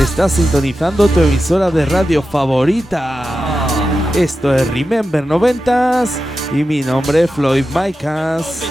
Estás sintonizando tu emisora de radio favorita. Esto es Remember 90s y mi nombre es Floyd Micas.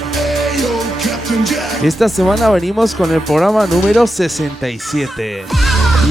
Esta semana venimos con el programa número 67.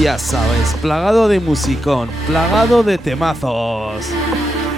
Ya sabes, plagado de musicón, plagado de temazos.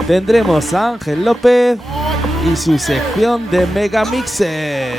Tendremos a Ángel López y su sección de Megamixes.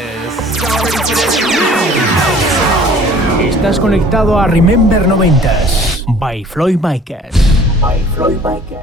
Estás conectado a Remember 90s by Floyd Micas. By Floyd Micas.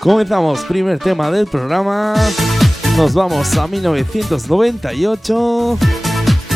Comenzamos, primer tema del programa. Nos vamos a 1998.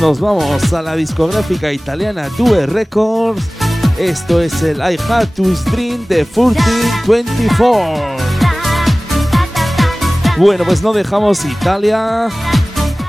Nos vamos a la discográfica italiana Due Records. Esto es el I Had to Stream de 1424. Bueno, pues no dejamos Italia.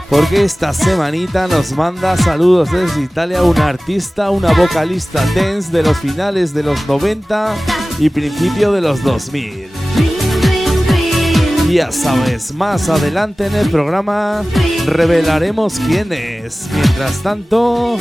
Porque esta semanita nos manda saludos desde Italia una artista, una vocalista dance de los finales de los 90 y principio de los 2000. Ya sabes, más adelante en el programa revelaremos quién es. Mientras tanto,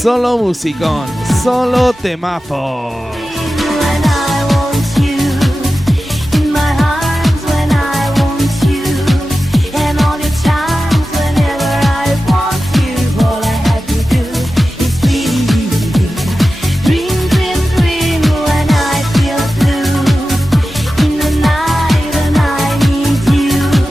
solo musicón, solo temazos.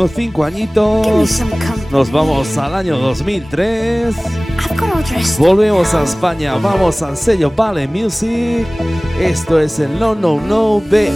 últimos cinco añitos. Nos vamos al año 2003. Volvemos a España, vamos al sello Vale Music. Esto es el No No No de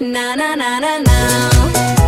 na na na na na.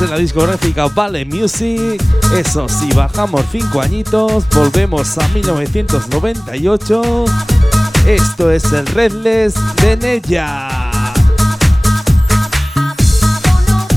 en la discográfica Vale Music. Eso si bajamos 5 añitos, volvemos a 1998. Esto es el Redless de Nella.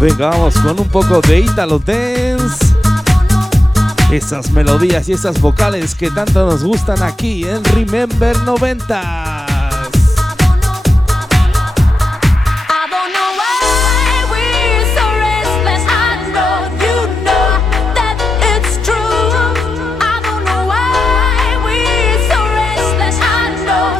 Venga, vamos con un poco de Italo Dance. Esas melodías y esas vocales que tanto nos gustan aquí en Remember 90.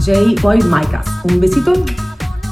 DJ Boy Micas. Un besito,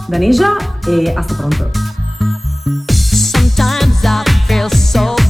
Daneja, y hasta pronto.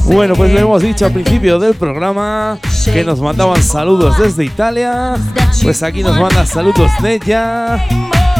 Bueno, pues lo hemos dicho al principio del programa que nos mandaban saludos desde Italia. Pues aquí nos manda saludos de ella,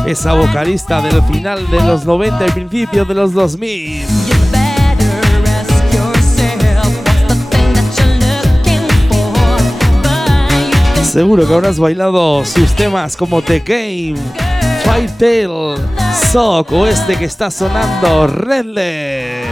esa vocalista del final de los 90 y principio de los 2000. Seguro que habrás bailado sus temas como The Game, Fight Tail, Sock o este que está sonando, Redless.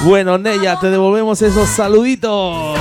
Bueno, Neya, te devolvemos esos saluditos.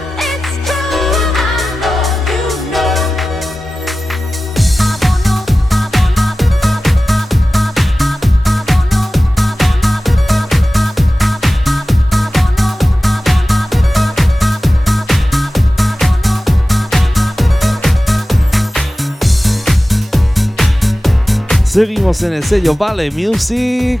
En el sello Vale Music.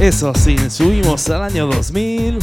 Eso sí, subimos al año 2000.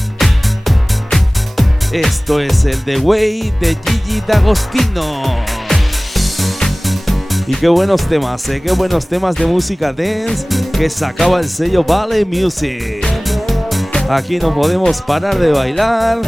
Esto es el The Way de Gigi D'Agostino. Y qué buenos temas, ¿eh? qué buenos temas de música dance que sacaba el sello Vale Music. Aquí no podemos parar de bailar.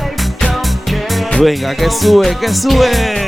Venga, que sube, que sube.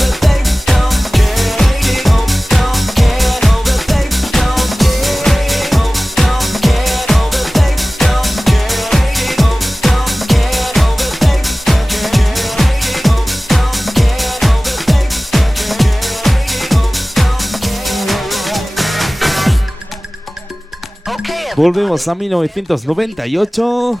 Vámonos a 1998.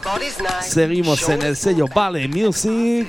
Seguimos en el sello Valley Music.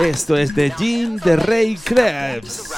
Esto es de Jim de Ray Krebs.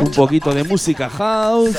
Un poquito de música house.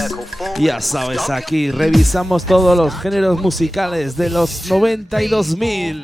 Ya sabes, aquí revisamos todos los géneros musicales de los 92.000.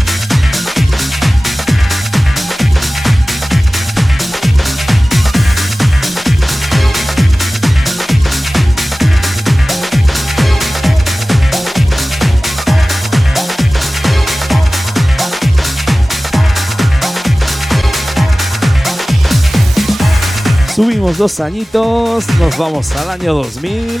dos añitos, nos vamos al año 2000,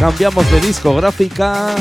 cambiamos de discográfica,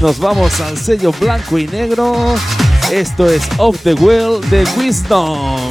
nos vamos al sello blanco y negro. Esto es Of the Will de Wisdom.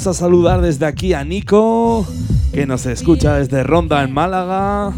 Vamos a saludar desde aquí a Nico, que nos escucha desde Ronda en Málaga.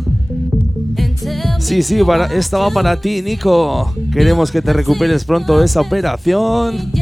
Sí, sí, para, esta va para ti, Nico. Queremos que te recuperes pronto de esa operación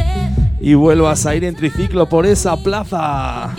y vuelvas a ir en triciclo por esa plaza.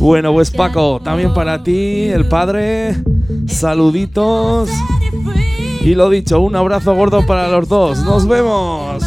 Bueno, pues Paco, también para ti, el padre. Saluditos. Y lo dicho, un abrazo gordo para los dos. Nos vemos.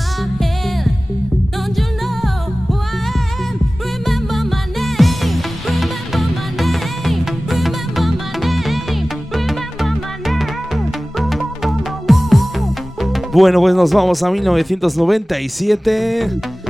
Bueno, pues nos vamos a 1997.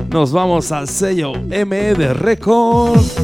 Nos vamos al sello ME de Records.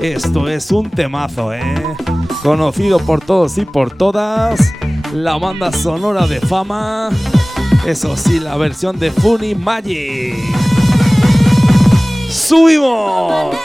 Esto es un temazo, ¿eh? Conocido por todos y por todas. La banda sonora de fama. Eso sí, la versión de Funny Magic. ¡Subimos!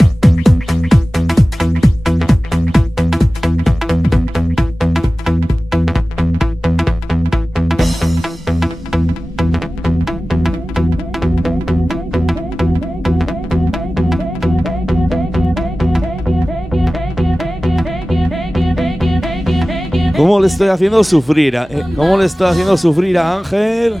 Le estoy haciendo sufrir? a- eh, ¿Cómo le estoy haciendo sufrir a Ángel?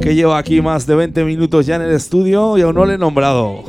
Que lleva aquí más de 20 minutos ya en el estudio y aún no le he nombrado.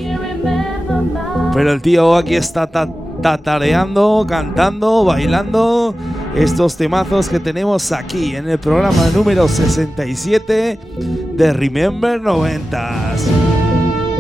Pero el tío aquí está ta- tatareando, cantando, bailando estos temazos que tenemos aquí en el programa número 67 de Remember 90s.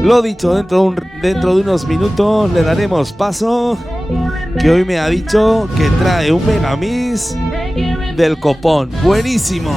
Lo dicho, dentro de, un- dentro de unos minutos le daremos paso. Que hoy me ha dicho que trae un megamix del copón. Buenísimo.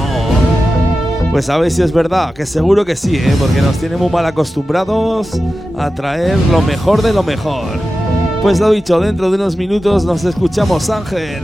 Pues a ver si es verdad, que seguro que sí, ¿eh? porque nos tiene muy mal acostumbrados a traer lo mejor de lo mejor. Pues lo dicho, dentro de unos minutos nos escuchamos, Ángel.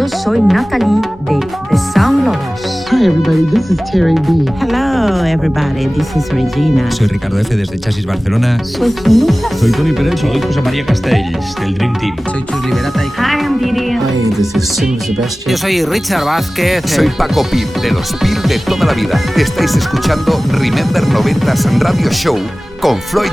Yo soy Natalie de The Sound Lovers. Hi everybody, this is Terry B. Hello, everybody. This is Regina. Soy Ricardo F. desde Chasis Barcelona. Soy Kim Lucas. Soy Tony Pérez. Soy José María Castells, del Dream Team. Soy Chus Liberata y... Hi, I'm Didi. Hi, this is Sim Sebastian. Yo soy Richard Vázquez. Soy Paco Pil, de los Pil de toda la vida. Estáis escuchando Remember 90s Radio Show con Floyd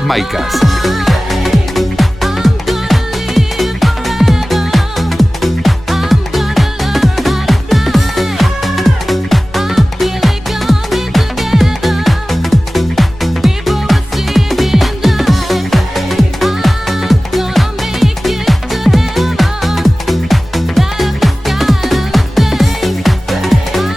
Micas.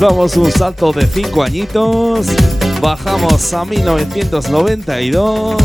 Damos un salto de 5 añitos, bajamos a 1992,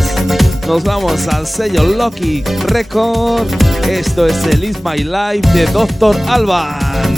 nos vamos al sello Lucky Record. Esto es el Is My Life de Dr. Alban.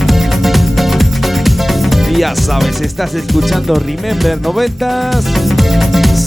Ya sabes, estás escuchando Remember 90s.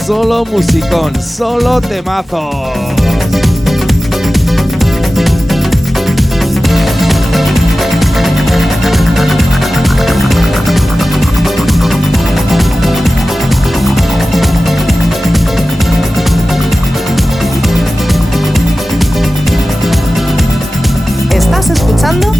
Solo musicón, solo temazos.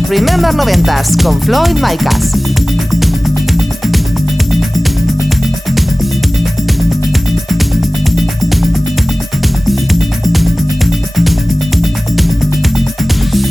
Remember 90s con Floyd Micas.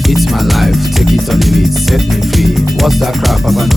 It's my life, take it or leave it, set me free. What's that crap? Know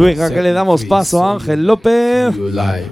Venga, que le damos paso a Ángel López.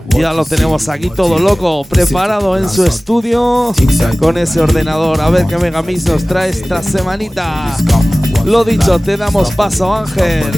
Ya lo tenemos aquí todo loco, preparado en su estudio con ese ordenador. A ver qué Megamix nos trae esta semanita. Lo dicho, te damos paso, Ángel.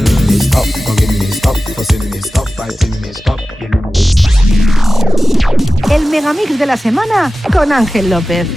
El megamix de la semana con Ángel López.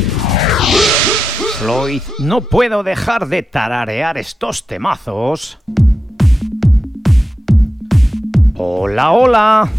Floyd, no puedo dejar de tararear estos temazos. Hola, hola.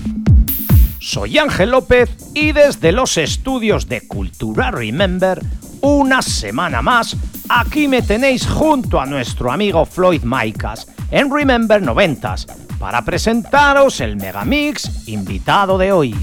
Soy Ángel López y desde los estudios de Cultura Remember, una semana más, aquí me tenéis junto a nuestro amigo Floyd Maicas en Remember 90s para presentaros el Megamix invitado de hoy.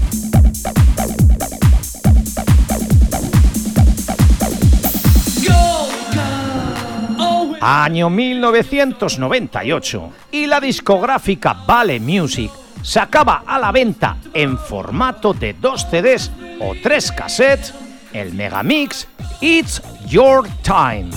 Año 1998 y la discográfica Vale Music sacaba a la venta en formato de dos CDs o tres cassettes el Megamix It's Your Time.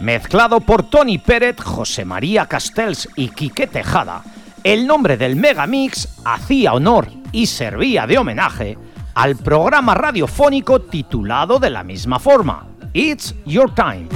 Mezclado por Tony Pérez, José María Castells y Quique Tejada, el nombre del Megamix hacía honor y servía de homenaje al programa radiofónico titulado de la misma forma, It's Your Time,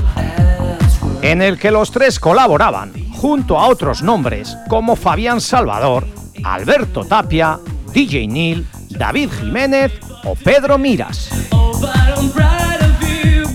en el que los tres colaboraban junto a otros nombres como Fabián Salvador, Alberto Tapia, DJ Neil, David Jiménez o Pedro Miras.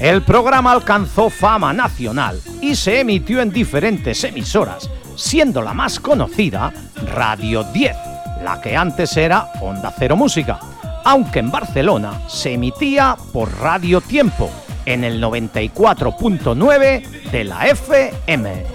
El programa alcanzó fama nacional y se emitió en diferentes emisoras, siendo la más conocida Radio 10, la que antes era Onda Cero Música, aunque en Barcelona se emitía por Radio Tiempo en el 94.9 de la FM.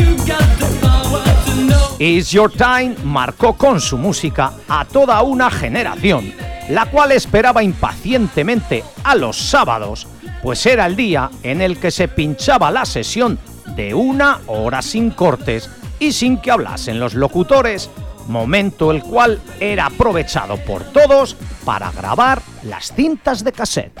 Is Your Time marcó con su música a toda una generación, la cual esperaba impacientemente a los sábados, pues era el día en el que se pinchaba la sesión de una hora sin cortes y sin que hablasen los locutores, momento el cual era aprovechado por todos para grabar las cintas de cassette.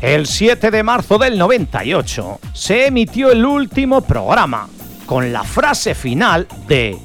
El 7 de marzo del 98 se emitió el último programa con la frase final de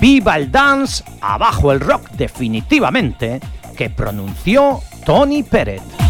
Viva el dance, abajo el rock definitivamente, que pronunció Tony Pérez.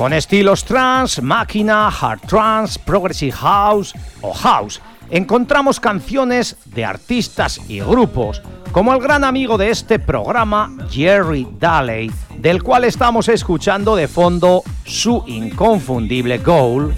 Con estilos trance, máquina, hard trance, progressive house o house. Encontramos canciones de artistas y grupos, como el gran amigo de este programa, Jerry Daly, del cual estamos escuchando de fondo su inconfundible Goal,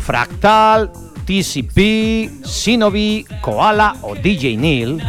Fractal, TCP, Sinovi, Koala o DJ Neil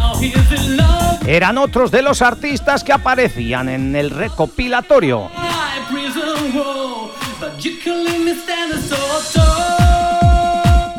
eran otros de los artistas que aparecían en el recopilatorio.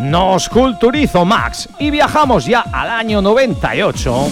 Nos culturizo Max y viajamos ya al año 98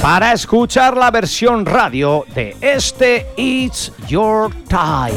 para escuchar la versión radio de este It's Your Time.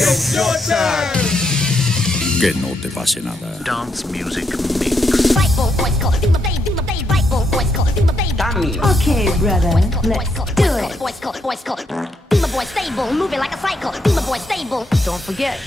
It's your time. Que no te pase nada. Dance Music Mix. Okay, brother, let's do it. boy stable, moving like a cycle. Beamer boy stable. Don't forget.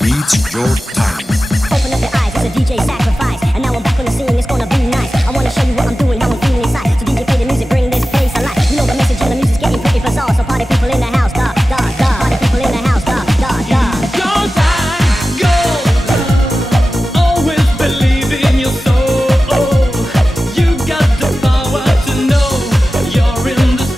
It's your time. Open up your eyes, it's a DJ sacrifice. And now I'm back on the scene, it's gonna be nice. I wanna show you what I'm doing,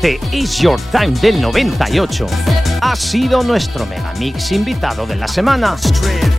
este Is Your Time del 98 ha sido nuestro Megamix invitado de la semana.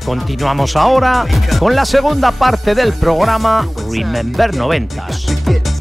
Continuamos ahora con la segunda parte del programa Remember 90s.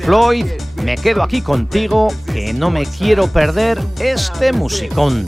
Floyd, me quedo aquí contigo que no me quiero perder este musicón.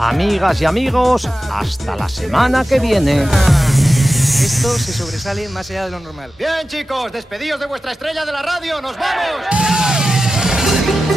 Amigas y amigos, hasta la semana que viene. Esto se sobresale más allá de lo normal. Bien, chicos, despedidos de vuestra estrella de la radio. ¡Nos vamos!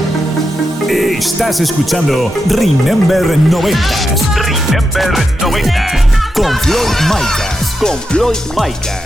Estás escuchando Remember 90s. Remember 90s. Con Floyd Micas. Con Floyd Micas.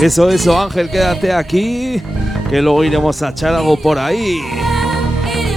Eso, eso, Ángel, quédate aquí. Que luego iremos a echar algo por ahí.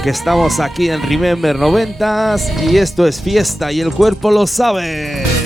Que estamos aquí en Remember 90s y esto es fiesta y el cuerpo lo sabe.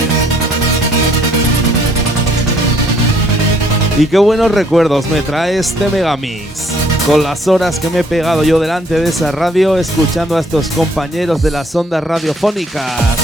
Y qué buenos recuerdos me trae este Megamix. Con las horas que me he pegado yo delante de esa radio escuchando a estos compañeros de las ondas radiofónicas.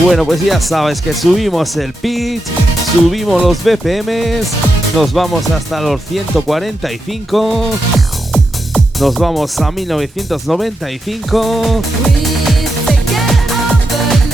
Bueno, pues ya sabes que subimos el pitch, subimos los BPMs, nos vamos hasta los 145, nos vamos a 1995,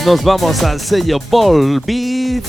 nos vamos al sello Ball Beat.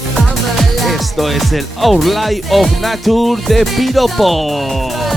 Esto es el Our Life of Nature de Piropo.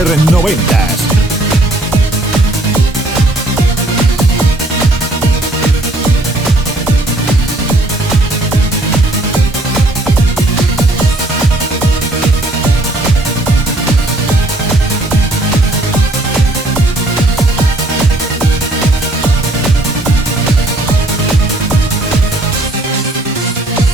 Remember 90s.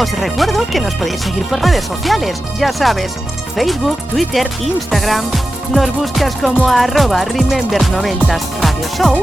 Os recuerdo que nos podéis seguir por redes sociales, ya sabes, Facebook, Twitter, Instagram. Nos buscas como arroba Remember90 Radio Show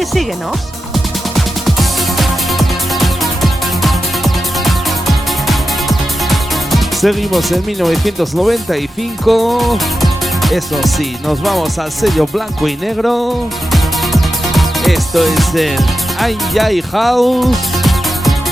y síguenos. Seguimos en 1995. Eso sí, nos vamos al sello blanco y negro. Esto es el Anjay House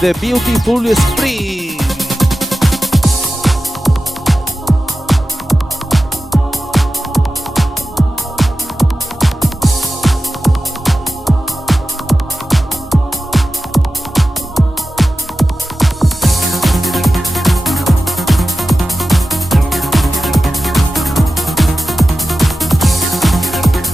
de Beautiful Spring.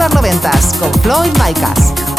Remember 90s con Floyd Micas.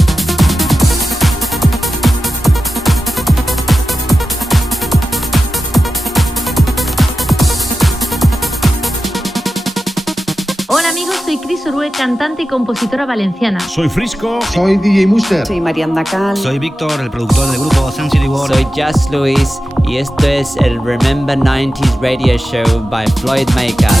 Cantante y compositora valenciana. Soy Frisco. Soy DJ Muster. Soy Mariana Cal. Soy Víctor, el productor del grupo Sensitive World. Soy Just Luis y esto es el Remember 90s Radio Show by Floyd Makers.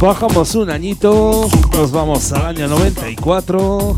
Bajamos un añito, nos vamos al año 94,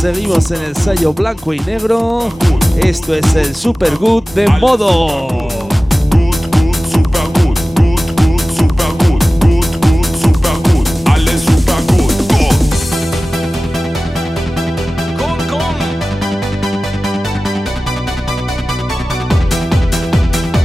seguimos en el sello blanco y negro, esto es el Super Good de modo.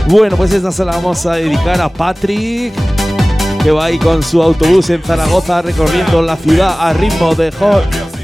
Bueno, pues esta se la vamos a dedicar a Patrick, que va ahí con su autobús en Zaragoza recorriendo la ciudad a ritmo de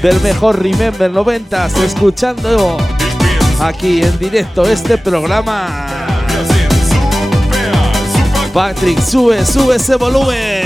del mejor Remember 90, escuchando aquí en directo este programa. Patrick, sube, sube ese volumen.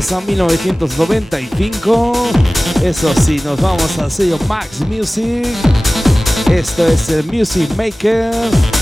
Volvemos a 1995. Eso sí, nos vamos al sello Max Music. Esto es el Music Maker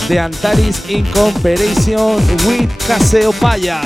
de Antares in Comparison with Caseopaya.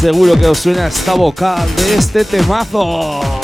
Seguro que os suena esta vocal de este temazo.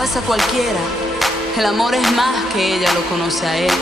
Pasa a cualquiera. El amor es más que ella lo conoce a él.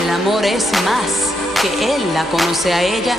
El amor es más que él la conoce a ella.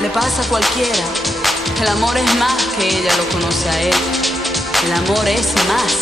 Le pasa a cualquiera. El amor es más que ella lo conoce a él. El amor es más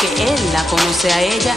que él la conoce a ella.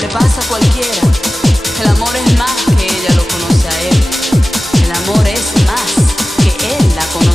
Le pasa a cualquiera. El amor es más que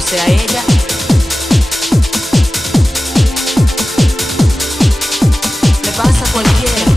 conoce a ella. Le pasa cualquiera.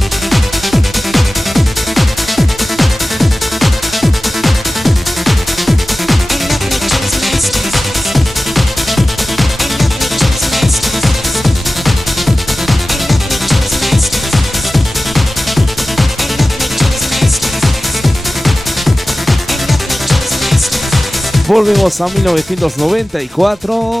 Volvemos a 1994.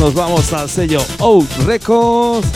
Nos vamos al sello Out Records.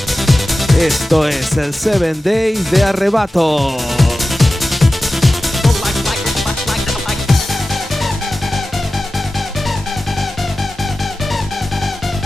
Esto es el Seven Days de Arrebato.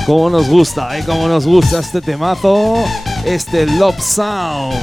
Como nos gusta, ¿eh? Como nos gusta este temazo, este Love Sound,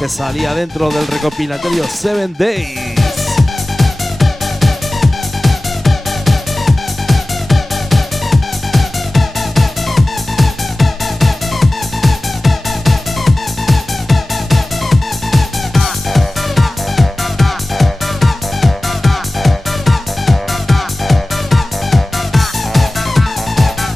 que salía dentro del recopilatorio Seven Days.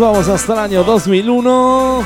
Vamos hasta el año 2001.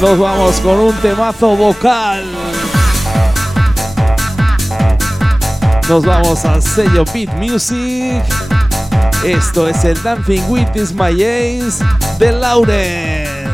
Nos vamos con un temazo vocal. Nos vamos al sello Beat Music. Esto es el Dancing with Is My Ace de Lawrence.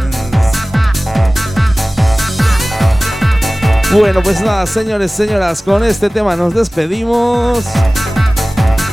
Bueno, pues nada, señores, señoras, con este tema nos despedimos.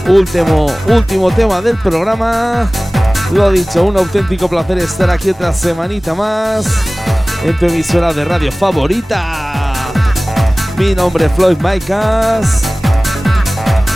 Último, último tema del programa. Lo dicho, un auténtico placer estar aquí otra semanita más en tu emisora de radio favorita. Mi nombre es Floyd Maicas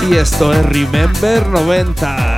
y esto es Remember 90s.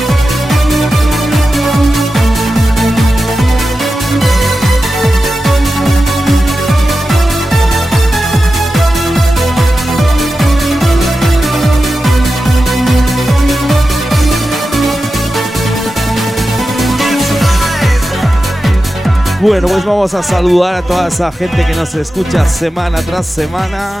Bueno, pues vamos a saludar a toda esa gente que nos escucha semana tras semana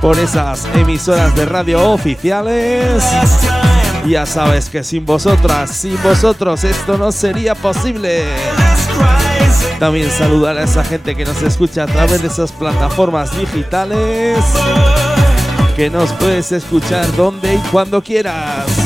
por esas emisoras de radio oficiales. Ya sabes que sin vosotras, sin vosotros esto no sería posible. También saludar a esa gente que nos escucha a través de esas plataformas digitales. Que nos puedes escuchar donde y cuando quieras.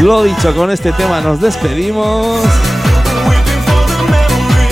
Lo dicho, con este tema nos despedimos.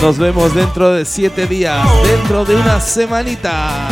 Nos vemos dentro de siete días, dentro de una semanita.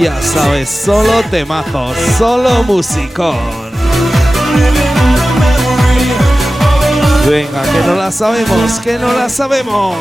Ya sabes, solo temazos, solo musicón. Venga, que no la sabemos, que no la sabemos.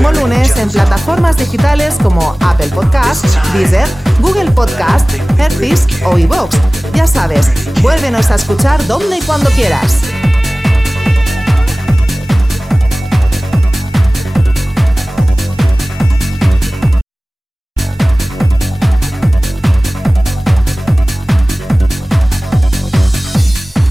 próximo lunes.